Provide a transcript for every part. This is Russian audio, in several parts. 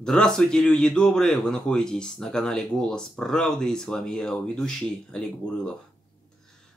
Здравствуйте, люди добрые! Вы находитесь на канале Голос Правды и с вами я, ведущий Олег Бурылов.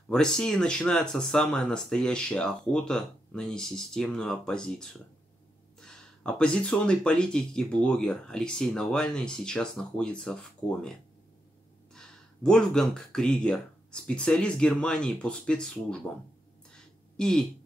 В России начинается самая настоящая охота на несистемную оппозицию. Оппозиционный политик и блогер Алексей Навальный сейчас находится в коме. Вольфганг Кригер, специалист Германии по спецслужбам и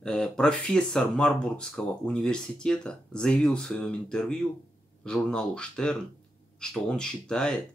э, профессор Марбургского университета, заявил в своем интервью журналу Штерн, что он считает,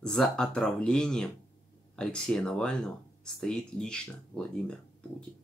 за отравлением Алексея Навального стоит лично Владимир Путин.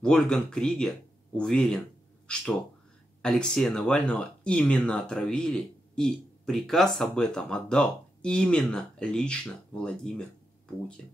Вольган Кригер уверен, что Алексея Навального именно отравили и приказ об этом отдал именно лично Владимир Путин.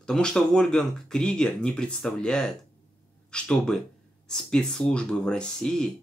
Потому что Вольганг Кригер не представляет, чтобы спецслужбы в России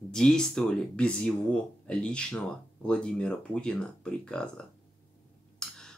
действовали без его личного Владимира Путина приказа.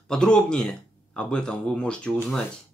Подробнее об этом вы можете узнать,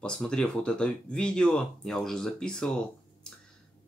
посмотрев вот это видео. Я уже записывал.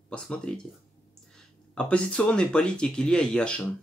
Посмотрите. Оппозиционный политик Илья Яшин,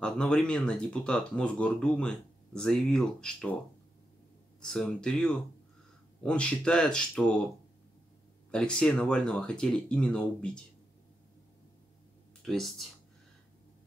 одновременно депутат Мосгордумы, заявил, что в своем интервью он считает, что Алексея Навального хотели именно убить. То есть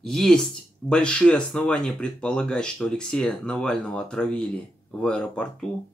есть большие основания предполагать, что Алексея Навального отравили в аэропорту.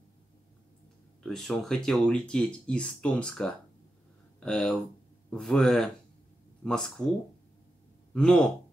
То есть он хотел улететь из Томска э, в Москву, но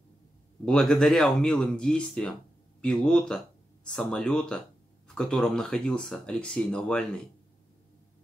благодаря умелым действиям пилота самолета, в котором находился Алексей Навальный,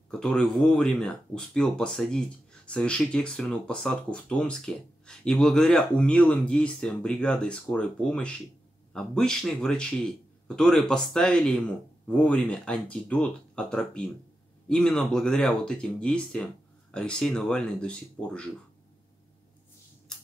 который вовремя успел посадить, совершить экстренную посадку в Томске – и благодаря умелым действиям бригады скорой помощи, обычных врачей, которые поставили ему вовремя антидот атропин, именно благодаря вот этим действиям Алексей Навальный до сих пор жив.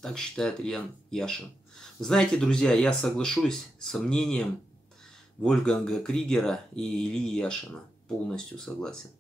Так считает Ильян Яшин. Знаете, друзья, я соглашусь с мнением Вольфганга Кригера и Ильи Яшина. Полностью согласен.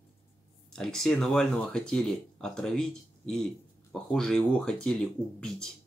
Алексея Навального хотели отравить и Похоже, его хотели убить.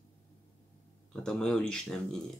Это мое личное мнение.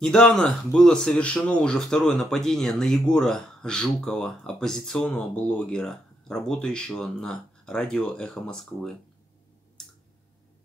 Недавно было совершено уже второе нападение на Егора Жукова, оппозиционного блогера, работающего на радио «Эхо Москвы».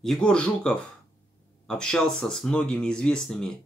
Егор Жуков общался с многими известными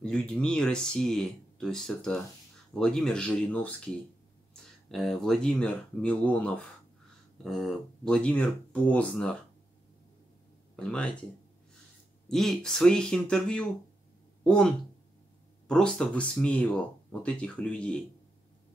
людьми России, то есть это Владимир Жириновский, э, Владимир Милонов – Владимир Познер. Понимаете? И в своих интервью он просто высмеивал вот этих людей.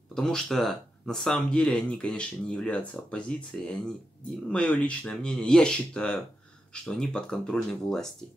Потому что на самом деле они, конечно, не являются оппозицией. Они, мое личное мнение, я считаю, что они подконтрольны власти.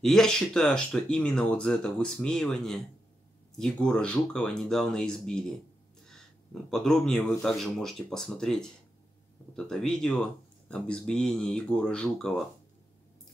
И я считаю, что именно вот за это высмеивание Егора Жукова недавно избили. Ну, подробнее вы также можете посмотреть вот это видео об избиении Егора Жукова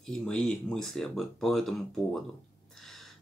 и мои мысли об, по этому поводу.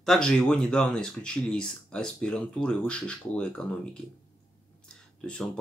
Также его недавно исключили из аспирантуры Высшей школы экономики. То есть он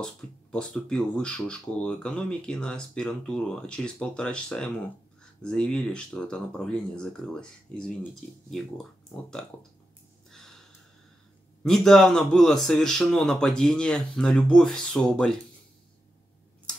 поступил в Высшую школу экономики на аспирантуру, а через полтора часа ему заявили, что это направление закрылось. Извините, Егор. Вот так вот. Недавно было совершено нападение на Любовь Соболь.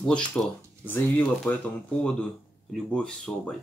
Вот что заявила по этому поводу Любовь Соболь.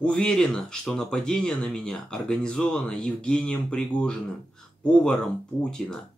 Уверена, что нападение на меня организовано Евгением Пригожиным, поваром Путина.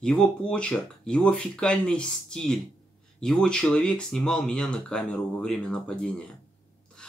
Его почерк, его фекальный стиль, его человек снимал меня на камеру во время нападения.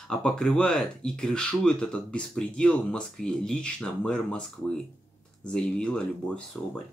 А покрывает и крышует этот беспредел в Москве лично мэр Москвы, заявила Любовь Соболь.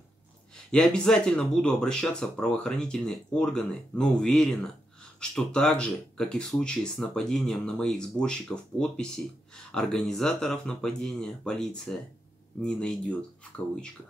Я обязательно буду обращаться в правоохранительные органы, но уверена, что так же, как и в случае с нападением на моих сборщиков подписей, организаторов нападения полиция не найдет в кавычках.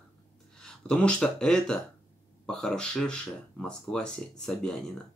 Потому что это похорошевшая Москва Собянина.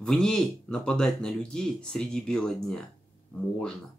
В ней нападать на людей среди бела дня можно.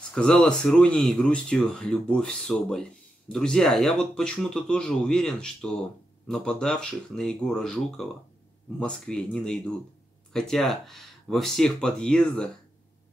Сказала с иронией и грустью Любовь Соболь. Друзья, я вот почему-то тоже уверен, что нападавших на Егора Жукова в Москве не найдут. Хотя во всех подъездах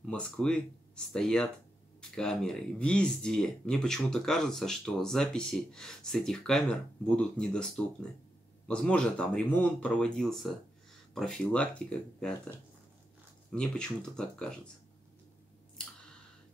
Москвы стоят камеры. Везде. Мне почему-то кажется, что записи с этих камер будут недоступны. Возможно, там ремонт проводился, профилактика какая-то. Мне почему-то так кажется.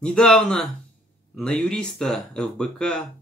Недавно на юриста ФБК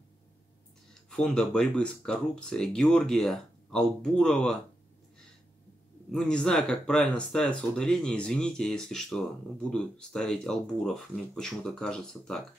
Фонда борьбы с коррупцией Георгия Албурова ну, не знаю, как правильно ставится ударение, извините, если что, ну, буду ставить Албуров, мне почему-то кажется так.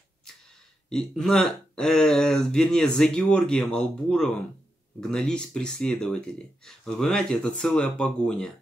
И на, э, вернее, за Георгием Албуровым гнались преследователи. Вы понимаете, это целая погоня.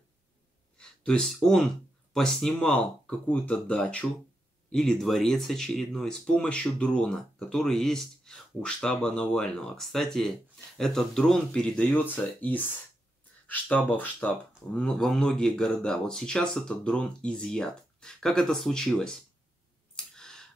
То есть он поснимал какую-то дачу или дворец очередной с помощью дрона, который есть у штаба Навального. Кстати, этот дрон передается из штаба в штаб во многие города. Вот сейчас этот дрон изъят. Как это случилось?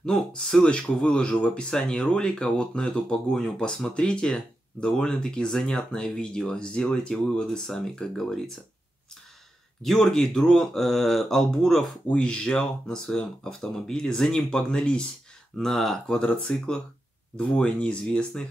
Ну, ссылочку выложу в описании ролика. Вот на эту погоню посмотрите. Довольно-таки занятное видео. Сделайте выводы сами, как говорится. Георгий Дро, э, Албуров уезжал на своем автомобиле. За ним погнались на квадроциклах двое неизвестных.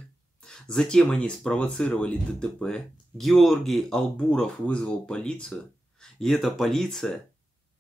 Затем они спровоцировали ДТП. Георгий Албуров вызвал полицию, и эта полиция,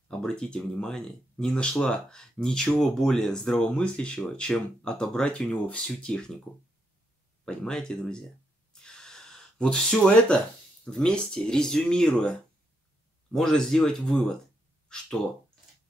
обратите внимание, не нашла ничего более здравомыслящего, чем отобрать у него всю технику. Понимаете, друзья? Вот все это вместе, резюмируя, можно сделать вывод, что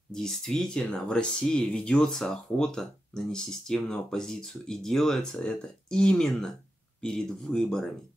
действительно в России ведется охота на несистемную оппозицию. И делается это именно перед выборами.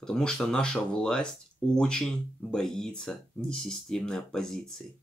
Потому что наша власть очень боится несистемной оппозиции.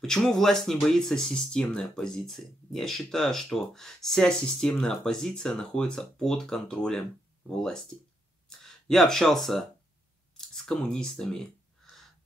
Почему власть не боится системной оппозиции? Я считаю, что вся системная оппозиция находится под контролем власти. Я общался с коммунистами,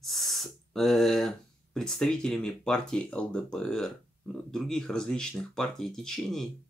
с э, представителями партии ЛДПР, других различных партий и течений.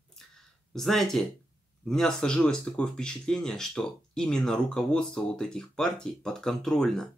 Знаете, у меня сложилось такое впечатление, что именно руководство вот этих партий подконтрольно,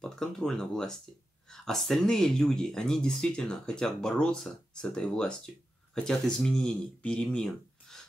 подконтрольно власти. Остальные люди, они действительно хотят бороться с этой властью, хотят изменений, перемен.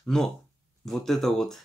Но вот это вот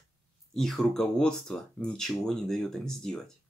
их руководство ничего не дает им сделать.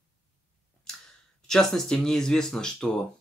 В частности, мне известно, что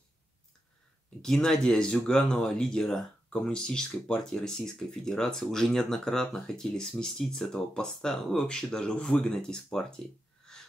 Геннадия Зюганова, лидера Коммунистической партии Российской Федерации уже неоднократно хотели сместить с этого поста, ну, вообще даже выгнать из партии.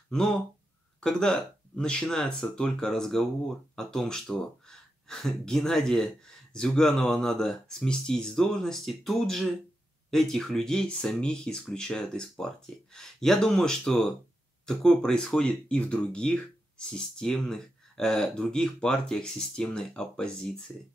Но когда начинается только разговор о том, что Геннадия Зюганова надо сместить с должности, тут же этих людей самих исключают из партии. Я думаю, что такое происходит и в других системных, э, других партиях системной оппозиции.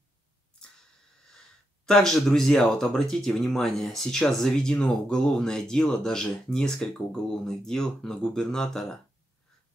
Также, друзья, вот обратите внимание, сейчас заведено уголовное дело, даже несколько уголовных дел на губернатора,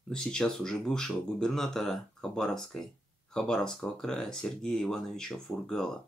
ну сейчас уже бывшего губернатора Хабаровской, Хабаровского края Сергея Ивановича Фургала.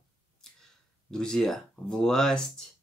Друзья, власть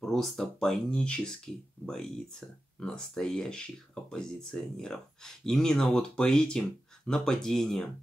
просто панически боится настоящих оппозиционеров. Именно вот по этим нападениям,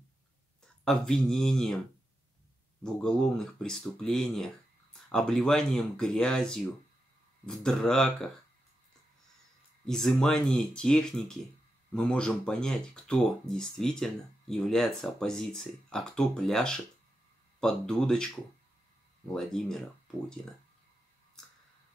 обвинениям, в уголовных преступлениях, обливанием грязью, в драках, изымании техники, мы можем понять, кто действительно является оппозицией, а кто пляшет под дудочку Владимира Путина.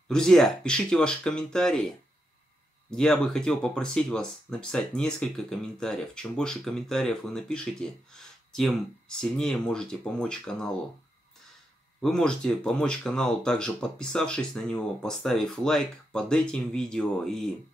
Друзья, пишите ваши комментарии. Я бы хотел попросить вас написать несколько комментариев. Чем больше комментариев вы напишите, тем сильнее можете помочь каналу. Вы можете помочь каналу также подписавшись на него, поставив лайк под этим видео и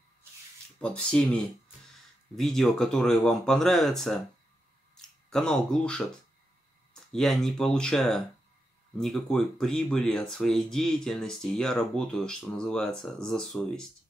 под всеми видео, которые вам понравятся. Канал глушат. Я не получаю никакой прибыли от своей деятельности. Я работаю, что называется, за совесть.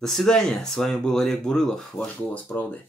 До свидания. С вами был Олег Бурылов, ваш голос правды.